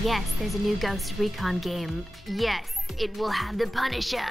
Yes, there's a new Ghost Recon game. Yes, it will have the Punisher.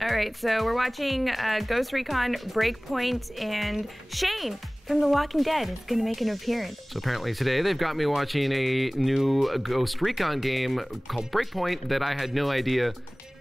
All right, so we're watching uh, Ghost Recon Breakpoint, and Shane from The Walking Dead is going to make an appearance. So apparently today they've got me watching a new Ghost Recon game called Breakpoint that I had no idea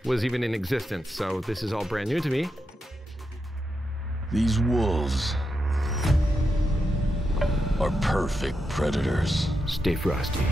was even in existence. So this is all brand new to me. These wolves are perfect predators. Stay frosty.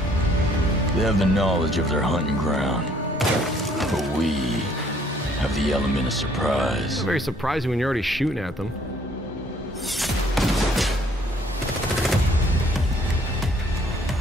They have the knowledge of their hunting ground. But we have the element of surprise. Very surprising when you're already shooting at them.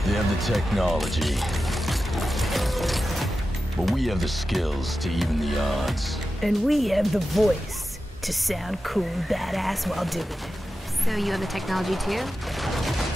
They have the technology. But we have the skills to even the odds. And we have the voice to sound cool and badass while doing it. So you have the technology too?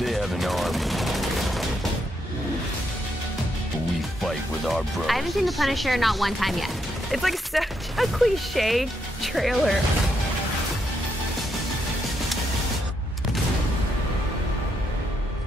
They have an army. We fight with our brothers. I haven't seen the Punisher not one time yet. It's like such a cliche trailer.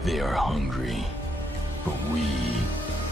They are hungry, but we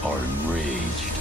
are enraged.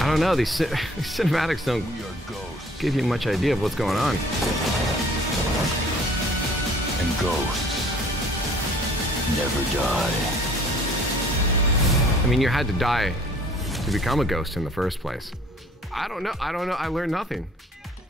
I don't know, these, these cinematics don't We are ghosts. give you much idea of what's going on. And ghosts never die. I mean, you had to die to become a ghost in the first place. I don't know. I don't know. I learned nothing.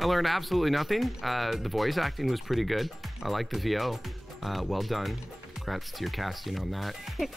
I learned absolutely nothing. Uh, the voice acting was pretty good. I like the VO. Uh, well done. Congrats to your casting on that.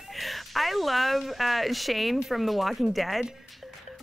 I love uh, Shane from The Walking Dead,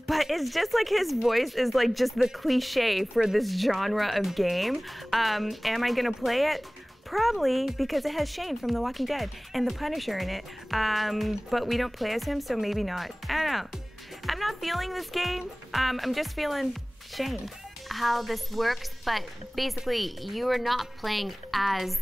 but it's just like his voice is like just the cliche for this genre of game. Um, am I gonna play it? Probably because it has Shane from The Walking Dead and the Punisher in it. Um, but we don't play as him, so maybe not. I don't know. I'm not feeling this game. Um, I'm just feeling Shane. How this works, but basically you are not playing as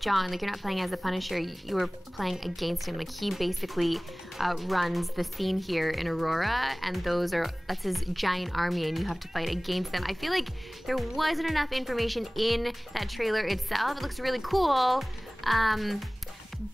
John. Like you're not playing as the Punisher. You were playing against him. Like he basically uh, runs the scene here in Aurora, and those are that's his giant army, and you have to fight against them. I feel like there wasn't enough information in that trailer itself. It looks really cool. Um,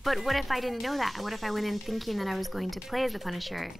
but what if I didn't know that? What if I went in thinking that I was going to play as the Punisher,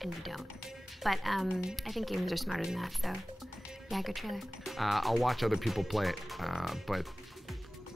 and you don't? But um, I think gamers are smarter than that, so yeah, good trailer. Uh, I'll watch other people play it, uh, but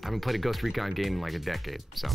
I haven't played a Ghost Recon game in like a decade, so.